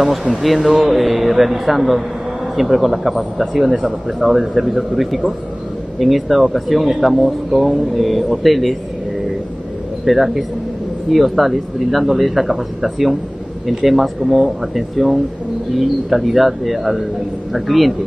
estamos cumpliendo, eh, realizando siempre con las capacitaciones a los prestadores de servicios turísticos. En esta ocasión estamos con eh, hoteles, eh, hospedajes y hostales, brindándoles la capacitación en temas como atención y calidad al, al, cliente.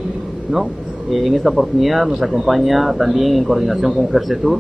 ¿no? en esta oportunidad nos acompaña también en coordinación con Gersetur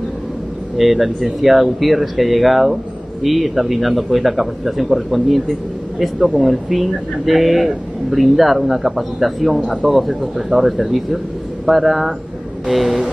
la licenciada Gutiérrez que ha llegado y está brindando pues la capacitación correspondiente. Esto con el fin de brindar una capacitación a todos estos prestadores de servicios para eh,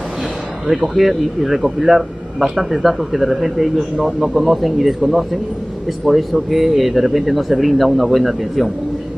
recoger y, recopilar bastantes datos que de repente ellos no, no conocen y desconocen. Es por eso que eh, de repente no se brinda una buena atención.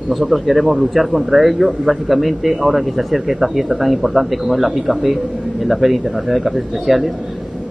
Nosotros queremos luchar contra ello y básicamente ahora que se acerca esta fiesta tan importante como es la FICAFE, en la Feria Internacional de Cafés Especiales,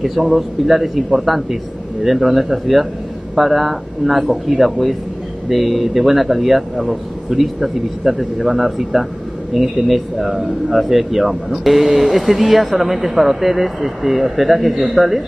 que son los pilares importantes eh, dentro de nuestra ciudad, para una acogida pues de, buena calidad a los turistas y visitantes que se van a dar cita en este mes a, la ciudad de Quillabamba. Eh, este día solamente es para hoteles, este, hospedajes y hostales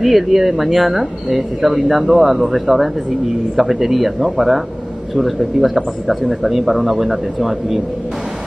y el día de mañana eh, se está brindando a los restaurantes y, cafeterías ¿no? para sus respectivas capacitaciones también para una buena atención al cliente.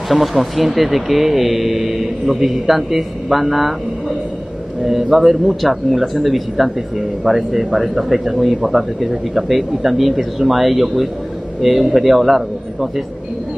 Somos conscientes de que eh, los visitantes van a eh, va a haber mucha acumulación de visitantes eh, para, este, para estas fechas muy importantes que es el Café y también que se suma a ello pues eh, un feriado largo. Entonces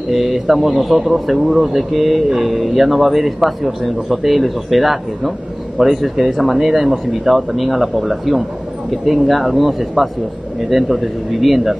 estamos nosotros seguros de que ya no va a haber espacios en los hoteles, hospedajes, ¿no? Por eso es que de esa manera hemos invitado también a la población que tenga algunos espacios dentro de sus viviendas,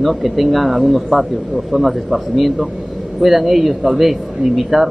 ¿no? Que tengan algunos patios o zonas de esparcimiento, puedan ellos tal vez invitar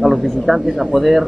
a los visitantes a poder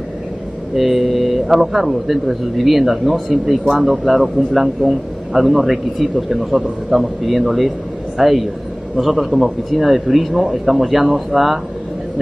eh, alojarlos dentro de sus viviendas, ¿no? Siempre y cuando, claro, cumplan con algunos requisitos que nosotros estamos pidiéndoles a ellos. Nosotros como oficina de turismo estamos llanos a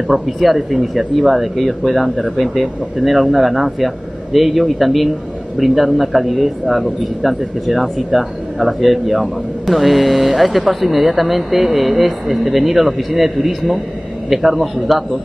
propiciar esta iniciativa de que ellos puedan de repente obtener alguna ganancia de ello y también brindar una calidez a los visitantes que se dan cita a la ciudad de Quillabamba. Eh, a este paso inmediatamente eh, es este, venir a la oficina de turismo, dejarnos sus datos,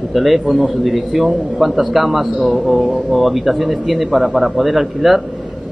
su, teléfono, su dirección, cuántas camas o, habitaciones tiene para, para poder alquilar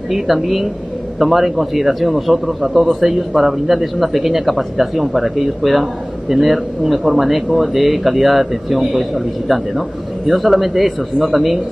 y también tomar en consideración nosotros a todos ellos para brindarles una pequeña capacitación para que ellos puedan tener un mejor manejo de calidad de atención pues, al visitante. ¿no? Y no solamente eso, sino también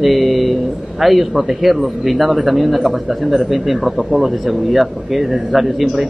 eh, a ellos protegerlos, brindándoles también una capacitación de repente en protocolos de seguridad, porque es necesario siempre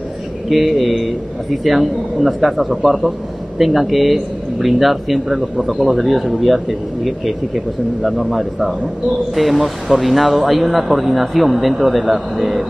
que eh, así sean unas casas o cuartos, tengan que brindar siempre los protocolos de bioseguridad que, que exige pues, la norma del Estado. ¿no? Hemos coordinado, hay una coordinación dentro de la de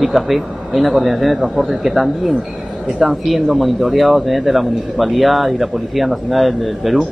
hay una coordinación de transportes que también están siendo monitoreados mediante la Municipalidad y la Policía Nacional del, Perú.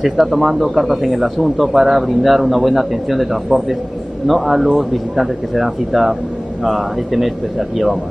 Se está tomando cartas en el asunto para brindar una buena atención de transportes ¿no? a los visitantes que se dan cita a este mes pues, aquí a Bama.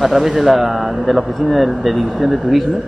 A través de la, de la Oficina de División de Turismo,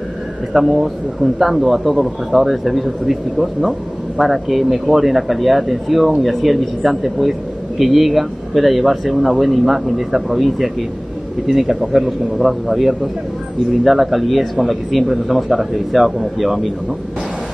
estamos juntando a todos los prestadores de servicios turísticos, ¿no? Para que mejoren la calidad de atención y así el visitante, pues, que llega pueda llevarse una buena imagen de esta provincia que, que tiene que acogerlos con los brazos abiertos y brindar la calidez con la que siempre nos hemos caracterizado como Quillabambinos, ¿no?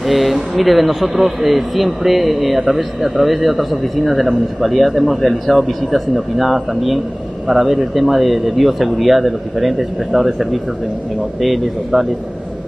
Eh, mire, nosotros eh, siempre eh, a, través, a través de otras oficinas de la municipalidad hemos realizado visitas inopinadas también para ver el tema de, bioseguridad de los diferentes prestadores de servicios en, en hoteles, hostales,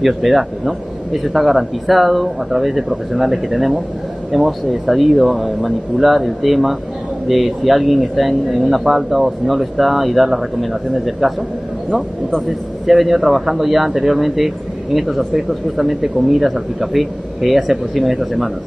y hospedajes, ¿no? Eso está garantizado a través de profesionales que tenemos. Hemos eh, sabido eh, manipular el tema de si alguien está en, una falta o si no lo está y dar las recomendaciones del caso, ¿no? Entonces se ha venido trabajando ya anteriormente en estos aspectos justamente con miras al Picafé que ya se aproxima en estas semanas.